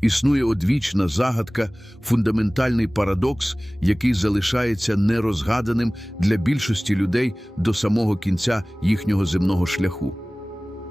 Існує одвічна загадка, фундаментальний парадокс, який залишається нерозгаданим для більшості людей до самого кінця їхнього земного шляху.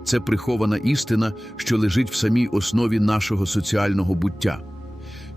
Це прихована істина, що лежить в самій основі нашого соціального буття.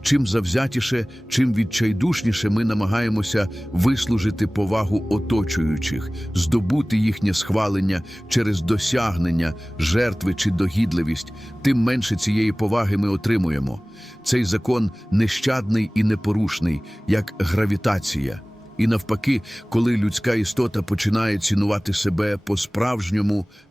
Чим завзятіше, чим відчайдушніше ми намагаємося вислужити повагу оточуючих, здобути їхнє схвалення через досягнення, жертви чи догідливість, тим менше цієї поваги ми отримуємо. Цей закон нещадний і непорушний, як гравітація. І навпаки, коли людська істота починає цінувати себе по-справжньому,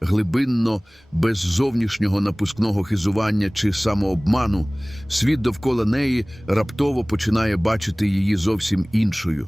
глибинно, без зовнішнього напускного хизування чи самообману, світ довкола неї раптово починає бачити її зовсім іншою.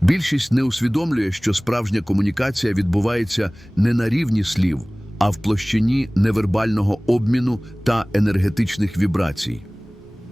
Більшість не усвідомлює, що справжня комунікація відбувається не на рівні слів, а в площині невербального обміну та енергетичних вібрацій.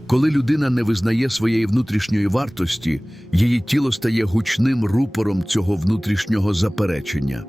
Коли людина не визнає своєї внутрішньої вартості, її тіло стає гучним рупором цього внутрішнього заперечення.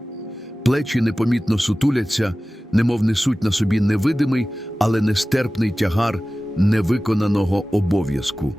Плечі непомітно сутуляться, немов несуть на собі невидимий, але нестерпний тягар невиконаного обов'язку.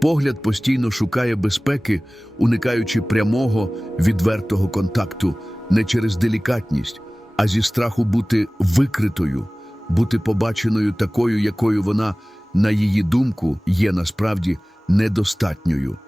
Погляд постійно шукає безпеки, уникаючи прямого, відвертого контакту не через делікатність, а зі страху бути викритою, бути побаченою такою, якою вона, на її думку, є насправді недостатньою.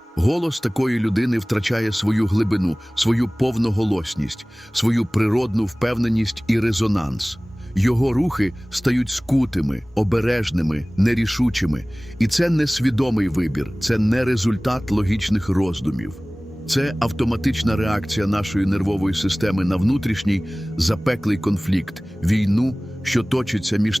Голос такої людини втрачає свою глибину, свою повноголосність, свою природну впевненість і резонанс. Його рухи стають скутими, обережними, нерішучими. І це не свідомий вибір, це не результат логічних роздумів. Це автоматична реакція нашої нервової системи на внутрішній запеклий конфлікт, війну, що точиться між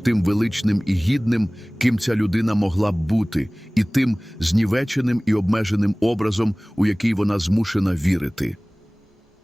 тим величним і гідним, ким ця людина могла б бути, і тим знівеченим і обмеженим образом, у який вона змушена вірити.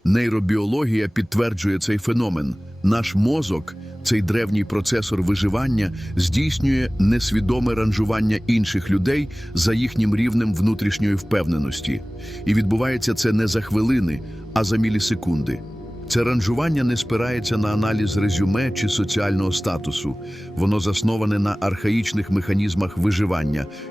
Нейробіологія підтверджує цей феномен. Наш мозок, цей древній процесор виживання, здійснює несвідоме ранжування інших людей за їхнім рівнем внутрішньої впевненості. І відбувається це не за хвилини, а за мілісекунди. Це ранжування не спирається на аналіз резюме чи соціального статусу. Воно засноване на архаїчних механізмах виживання,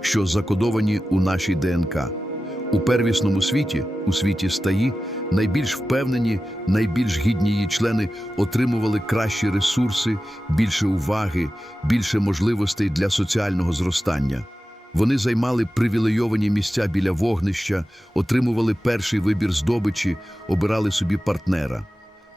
що закодовані у нашій ДНК. У первісному світі, у світі стаї, найбільш впевнені, найбільш гідні її члени отримували кращі ресурси, більше уваги, більше можливостей для соціального зростання. Вони займали привілейовані місця біля вогнища, отримували перший вибір здобичі, обирали собі партнера.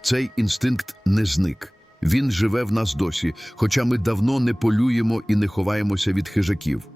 Цей інстинкт не зник. Він живе в нас досі, хоча ми давно не полюємо і не ховаємося від хижаків.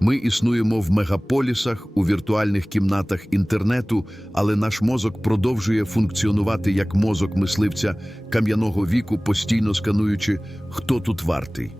Ми існуємо в мегаполісах, у віртуальних кімнатах інтернету, але наш мозок продовжує функціонувати як мозок мисливця кам'яного віку, постійно скануючи, хто тут вартий.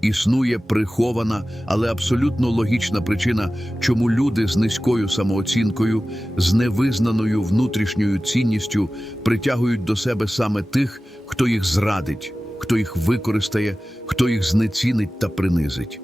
Існує прихована, але абсолютно логічна причина, чому люди з низькою самооцінкою, з невизнаною внутрішньою цінністю притягують до себе саме тих, хто їх зрадить, хто їх використає, хто їх знецінить та принизить.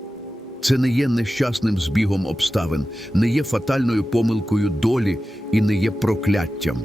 Це не є нещасним збігом обставин, не є фатальною помилкою долі і не є прокляттям.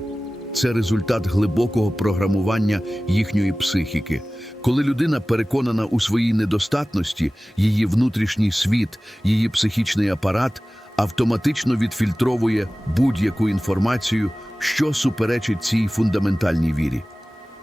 Це результат глибокого програмування їхньої психіки. Коли людина переконана у своїй недостатності, її внутрішній світ, її психічний апарат автоматично відфільтровує будь-яку інформацію, що суперечить цій фундаментальній вірі.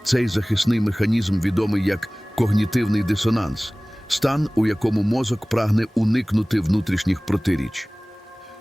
Цей захисний механізм відомий як когнітивний дисонанс, стан, у якому мозок прагне уникнути внутрішніх протиріч.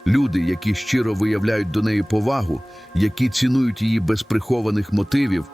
Люди, які щиро виявляють до неї повагу, які цінують її без прихованих мотивів,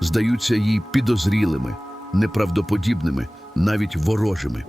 здаються їй підозрілими, неправдоподібними, навіть ворожими.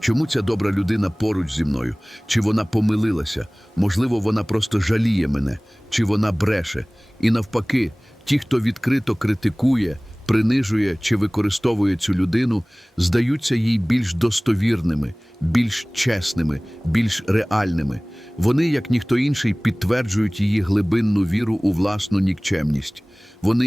Чому ця добра людина поруч зі мною? Чи вона помилилася? Можливо, вона просто жаліє мене, чи вона бреше. І навпаки, ті, хто відкрито критикує, принижує чи використовує цю людину, здаються їй більш достовірними, більш чесними, більш реальними. Вони, як ніхто інший, підтверджують її глибинну віру у власну нікчемність. Вони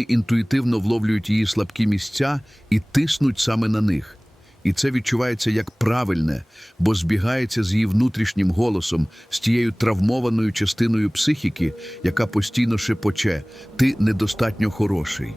інтуїтивно вловлюють її слабкі місця і тиснуть саме на них. І це відчувається як правильне, бо збігається з її внутрішнім голосом, з тією травмованою частиною психіки, яка постійно шепоче «ти недостатньо хороший».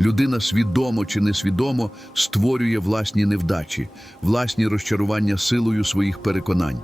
Людина свідомо чи несвідомо створює власні невдачі, власні розчарування силою своїх переконань.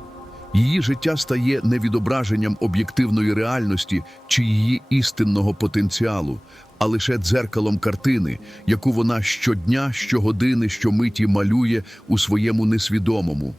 Її життя стає не відображенням об'єктивної реальності чи її істинного потенціалу, а лише дзеркалом картини, яку вона щодня, щогодини, щомиті малює у своєму несвідомому.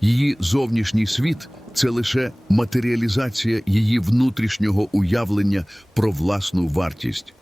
Її зовнішній світ це лише матеріалізація її внутрішнього уявлення про власну вартість.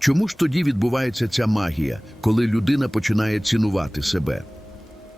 Чому ж тоді відбувається ця магія, коли людина починає цінувати себе?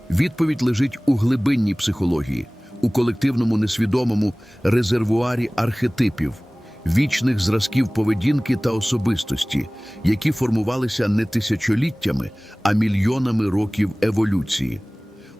Відповідь лежить у глибинній психології, у колективному несвідомому резервуарі архетипів, вічних зразків поведінки та особистості, які формувалися не тисячоліттями, а мільйонами років еволюції.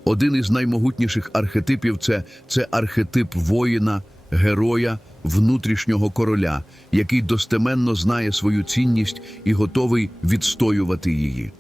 Один із наймогутніших архетипів це, це архетип воїна, героя, внутрішнього короля, який достеменно знає свою цінність і готовий відстоювати її.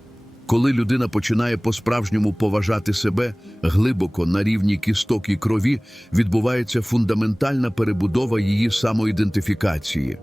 Коли людина починає по-справжньому поважати себе глибоко на рівні кісток і крові, відбувається фундаментальна перебудова її самоідентифікації.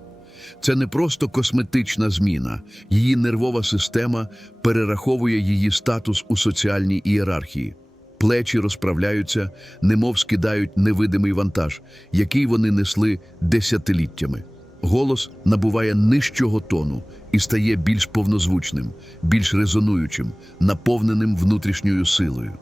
Це не просто косметична зміна, її нервова система перераховує її статус у соціальній ієрархії. Плечі розправляються, немов скидають невидимий вантаж, який вони несли десятиліттями. Голос набуває нижчого тону і стає більш повнозвучним, більш резонуючим, наповненим внутрішньою силою.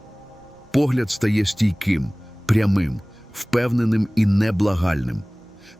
Погляд стає стійким, прямим, впевненим і неблагальним.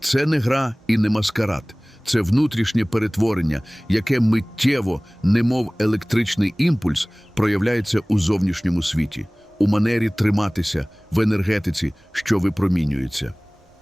Це не гра і не маскарад, це внутрішнє перетворення, яке миттєво, немов електричний імпульс, проявляється у зовнішньому світі, у манері триматися, в енергетиці, що випромінюється.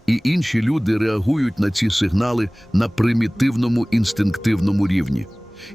І інші люди реагують на ці сигнали на примітивному інстинктивному рівні.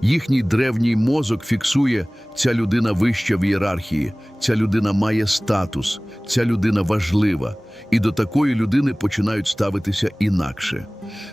Їхній древній мозок фіксує, ця людина вища в ієрархії, ця людина має статус, ця людина важлива, і до такої людини починають ставитися інакше.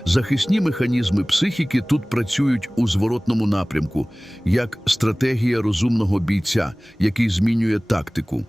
Захисні механізми психіки тут працюють у зворотному напрямку, як стратегія розумного бійця, який змінює тактику.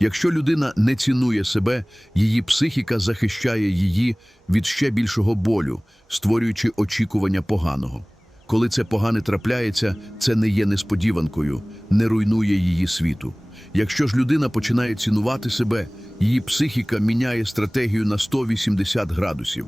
Якщо людина не цінує себе, її психіка захищає її від ще більшого болю, створюючи очікування поганого. Коли це погане трапляється, це не є несподіванкою, не руйнує її світу. Якщо ж людина починає цінувати себе, її психіка міняє стратегію на 180 градусів.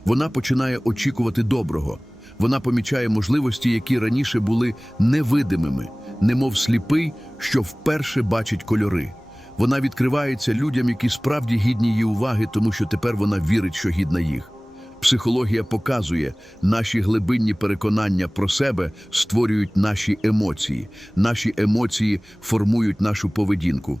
Вона починає очікувати доброго. Вона помічає можливості, які раніше були невидимими, немов сліпий, що вперше бачить кольори. Вона відкривається людям, які справді гідні її уваги, тому що тепер вона вірить, що гідна їх. Психологія показує, наші глибинні переконання про себе створюють наші емоції. Наші емоції формують нашу поведінку,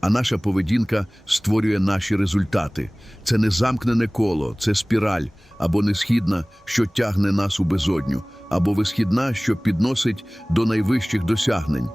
а наша поведінка створює наші результати. Це не замкнене коло, це спіраль або несхідна, що тягне нас у безодню, або висхідна, що підносить до найвищих досягнень.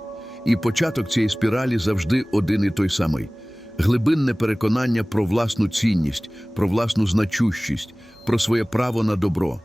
І початок цієї спіралі завжди один і той самий. Глибинне переконання про власну цінність, про власну значущість, про своє право на добро.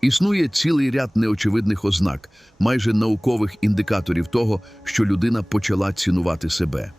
Існує цілий ряд неочевидних ознак, майже наукових індикаторів того, що людина почала цінувати себе.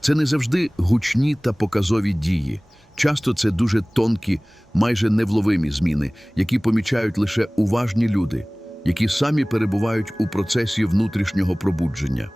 Це не завжди гучні та показові дії. Часто це дуже тонкі, майже невловимі зміни, які помічають лише уважні люди, які самі перебувають у процесі внутрішнього пробудження.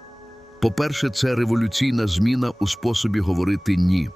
По-перше, це революційна зміна у способі говорити ні.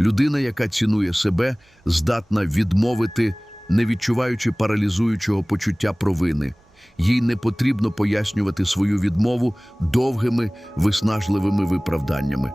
Людина, яка цінує себе, здатна відмовити, не відчуваючи паралізуючого почуття провини. Їй не потрібно пояснювати свою відмову довгими, виснажливими виправданнями.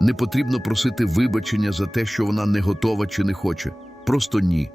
Не потрібно просити вибачення за те, що вона не готова чи не хоче. Просто ні.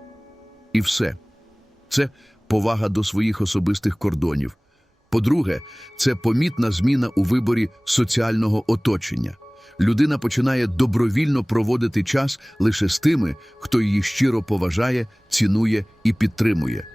І все. Це повага до своїх особистих кордонів. По-друге, це помітна зміна у виборі соціального оточення. Людина починає добровільно проводити час лише з тими, хто її щиро поважає, цінує і підтримує.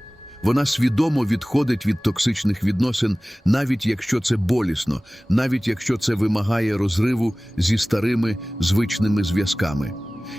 Вона свідомо відходить від токсичних відносин, навіть якщо це болісно, навіть якщо це вимагає розриву зі старими звичними зв'язками.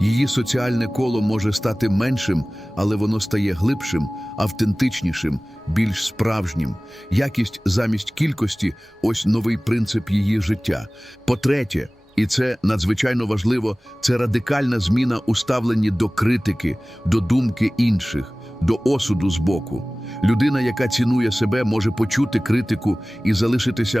Її соціальне коло може стати меншим, але воно стає глибшим, автентичнішим, більш справжнім. Якість замість кількості ось новий принцип її життя. По-третє, І це надзвичайно важливо, це радикальна зміна у ставленні до критики, до думки інших, до осуду з боку. Людина, яка цінує себе, може почути критику і залишитися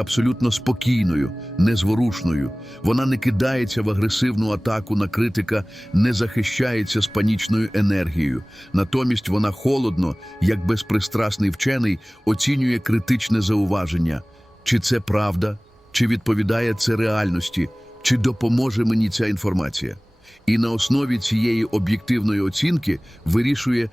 абсолютно спокійною, незворушною. Вона не кидається в агресивну атаку на критика, не захищається з панічною енергією. Натомість вона холодно, як безпристрасний вчений, оцінює критичне зауваження. Чи це правда, чи відповідає це реальності, чи допоможе мені ця інформація? І на основі цієї об'єктивної оцінки вирішує,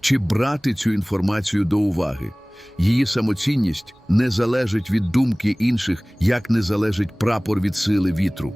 чи брати цю інформацію до уваги. Її самоцінність не залежить від думки інших, як не залежить прапор від сили вітру.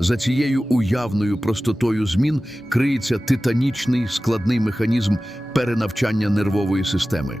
За цією уявною простотою змін криється титанічний складний механізм перенавчання нервової системи.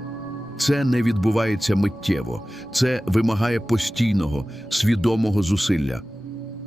Це не відбувається миттєво, це вимагає постійного, свідомого зусилля.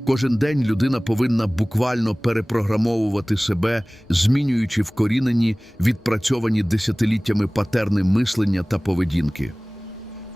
Кожен день людина повинна буквально перепрограмовувати себе, змінюючи вкорінені, відпрацьовані десятиліттями патерни мислення та поведінки.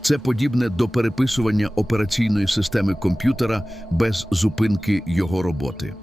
Це подібне до переписування операційної системи комп'ютера без зупинки його роботи.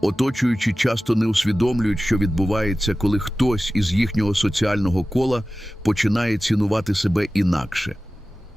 Оточуючі часто не усвідомлюють, що відбувається, коли хтось із їхнього соціального кола починає цінувати себе інакше.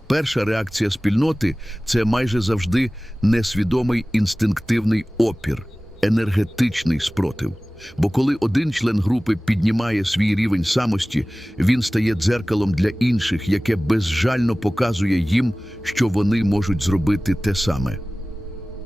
Перша реакція спільноти це майже завжди несвідомий інстинктивний опір, енергетичний спротив. Бо коли один член групи піднімає свій рівень самості, він стає дзеркалом для інших, яке безжально показує їм, що вони можуть зробити те саме.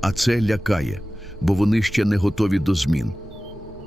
А це лякає, бо вони ще не готові до змін.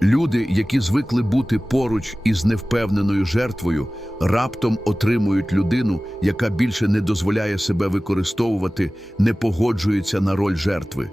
Люди, які звикли бути поруч із невпевненою жертвою, раптом отримують людину, яка більше не дозволяє себе використовувати, не погоджується на роль жертви.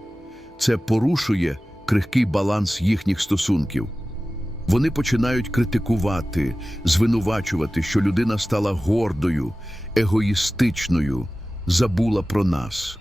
Це порушує крихкий баланс їхніх стосунків. Вони починають критикувати, звинувачувати, що людина стала гордою, егоїстичною, забула про нас.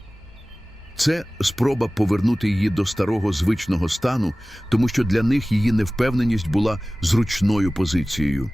Це спроба повернути її до старого звичного стану, тому що для них її невпевненість була зручною позицією.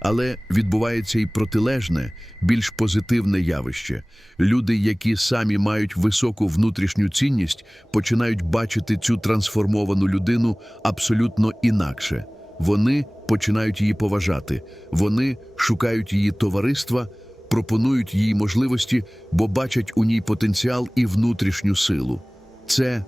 Але відбувається і протилежне, більш позитивне явище. Люди, які самі мають високу внутрішню цінність, починають бачити цю трансформовану людину абсолютно інакше. Вони починають її поважати, вони шукають її товариства, пропонують їй можливості, бо бачать у ній потенціал і внутрішню силу. Це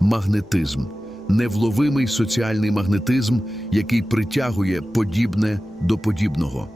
магнетизм, невловимий соціальний магнетизм, який притягує подібне до подібного.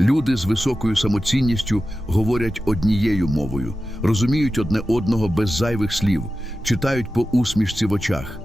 Люди з високою самоцінністю говорять однією мовою, розуміють одне одного без зайвих слів, читають по усмішці в очах.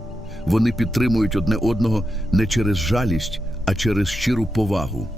Вони підтримують одне одного не через жалість, а через щиру повагу.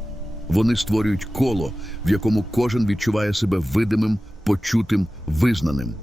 Вони створюють коло, в якому кожен відчуває себе видимим, почутим, визнаним.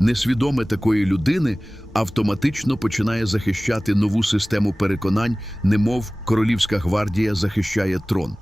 Несвідоме такої людини автоматично починає захищати нову систему переконань, немов королівська гвардія захищає трон.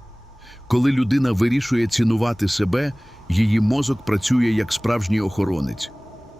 Коли людина вирішує цінувати себе, її мозок працює як справжній охоронець.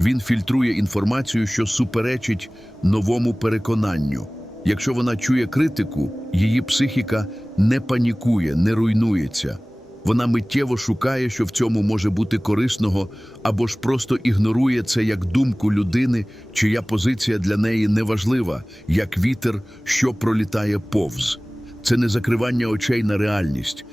Він фільтрує інформацію, що суперечить новому переконанню. Якщо вона чує критику, її психіка не панікує, не руйнується. Вона миттєво шукає, що в цьому може бути корисного, або ж просто ігнорує це як думку людини, чия позиція для неї неважлива, як вітер, що пролітає повз. Це не закривання очей на реальність,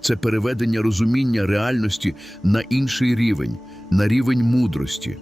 це переведення розуміння реальності на інший рівень, на рівень мудрості.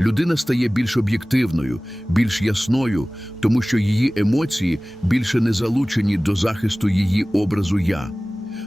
Людина стає більш об'єктивною, більш ясною, тому що її емоції більше не залучені до захисту її образу я.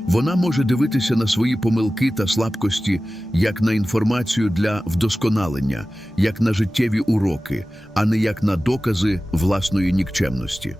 Вона може дивитися на свої помилки та слабкості як на інформацію для вдосконалення, як на життєві уроки, а не як на докази власної нікчемності.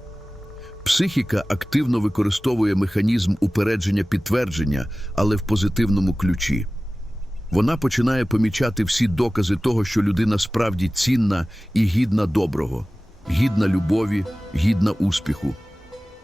Психіка активно використовує механізм упередження підтвердження, але в позитивному ключі. Вона починає помічати всі докази того, що людина справді цінна і гідна доброго, гідна любові, гідна успіху.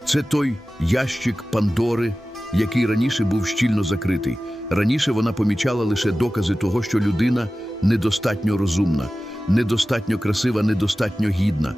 Це той ящик Пандори, який раніше був щільно закритий. Раніше вона помічала лише докази того, що людина недостатньо розумна, недостатньо красива, недостатньо гідна.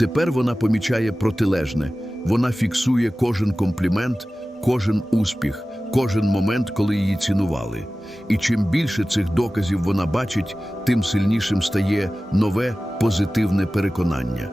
Тепер вона помічає протилежне. Вона фіксує кожен комплімент, кожен успіх, кожен момент, коли її цінували. І чим більше цих доказів вона бачить, тим сильнішим стає нове позитивне переконання.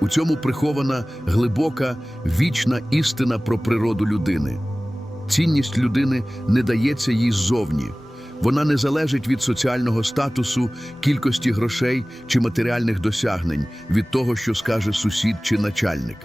У цьому прихована глибока, вічна істина про природу людини. Цінність людини не дається їй ззовні. Вона не залежить від соціального статусу, кількості грошей чи матеріальних досягнень, від того, що скаже сусід чи начальник.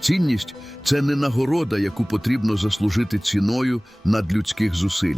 Цінність це не нагорода, яку потрібно заслужити ціною надлюдських зусиль.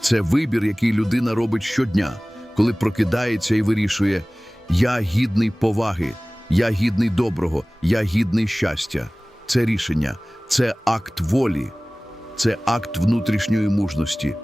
Це вибір, який людина робить щодня, коли прокидається і вирішує: я гідний поваги, я гідний доброго, я гідний щастя. Це рішення, це акт волі, це акт внутрішньої мужності.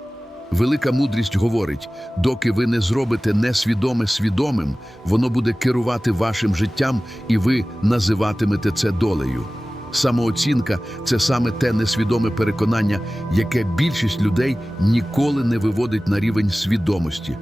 Велика мудрість говорить: доки ви не зробите несвідоме свідомим, воно буде керувати вашим життям, і ви називатимете це долею. Самооцінка це саме те несвідоме переконання, яке більшість людей ніколи не виводить на рівень свідомості.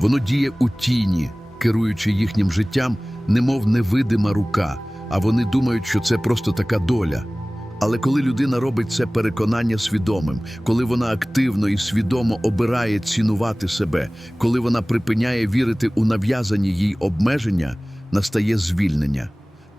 Воно діє у тіні, керуючи їхнім життям, немов невидима рука, а вони думають, що це просто така доля. Але коли людина робить це переконання свідомим, коли вона активно і свідомо обирає цінувати себе, коли вона припиняє вірити у нав'язані їй обмеження, настає звільнення.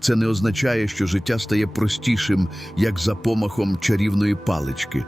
Це не означає, що життя стає простішим, як за помахом чарівної палички.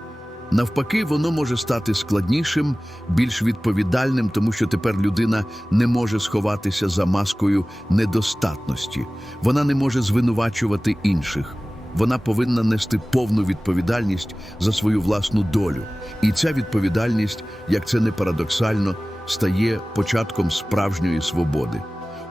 Навпаки, воно може стати складнішим, більш відповідальним, тому що тепер людина не може сховатися за маскою недостатності. Вона не може звинувачувати інших. Вона повинна нести повну відповідальність за свою власну долю. І ця відповідальність, як це не парадоксально, стає початком справжньої свободи.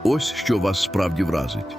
Ось що вас справді вразить.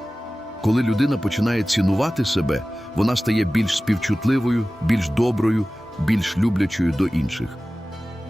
Коли людина починає цінувати себе, вона стає більш співчутливою, більш доброю, більш люблячою до інших.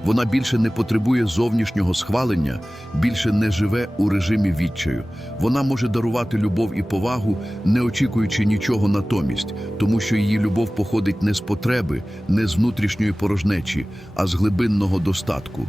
Вона більше не потребує зовнішнього схвалення, більше не живе у режимі відчаю. Вона може дарувати любов і повагу, не очікуючи нічого натомість, тому що її любов походить не з потреби, не з внутрішньої порожнечі, а з глибинного достатку.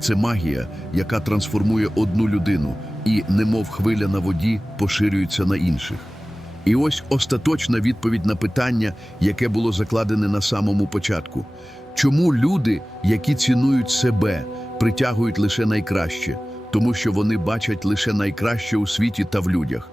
Це магія, яка трансформує одну людину і, немов хвиля на воді, поширюється на інших. І ось остаточна відповідь на питання, яке було закладене на самому початку. Чому люди, які цінують себе, притягують лише найкраще? Тому що вони бачать лише найкраще у світі та в людях,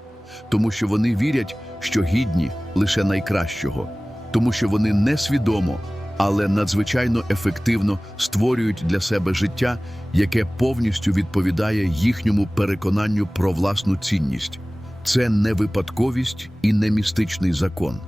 тому що вони вірять, що гідні лише найкращого, тому що вони несвідомо, але надзвичайно ефективно створюють для себе життя, яке повністю відповідає їхньому переконанню про власну цінність. Це не випадковість і не містичний закон.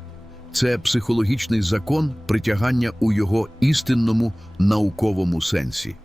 Це психологічний закон притягання у його істинному науковому сенсі.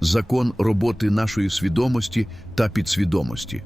Закон роботи нашої свідомості та підсвідомості.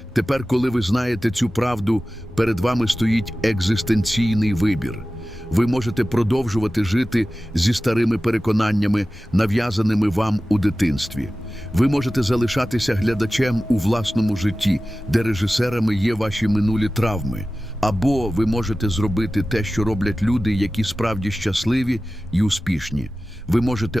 Тепер, коли ви знаєте цю правду, перед вами стоїть екзистенційний вибір. Ви можете продовжувати жити зі старими переконаннями, нав'язаними вам у дитинстві. Ви можете залишатися глядачем у власному житті, де режисерами є ваші минулі травми. Або ви можете зробити те, що роблять люди, які справді щасливі і успішні. Ви можете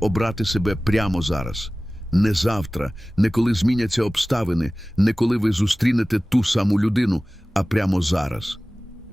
обрати себе прямо зараз. Не завтра, не коли зміняться обставини, не коли ви зустрінете ту саму людину, а прямо зараз.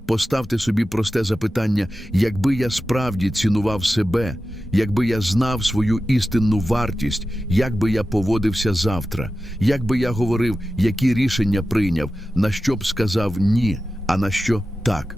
Поставте собі просте запитання: якби я справді цінував себе, якби я знав свою істинну вартість, як би я поводився завтра, як би я говорив, які рішення прийняв, на що б сказав ні, а на що так.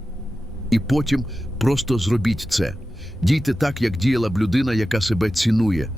І потім просто зробіть це. Дійте так, як діяла б людина, яка себе цінує.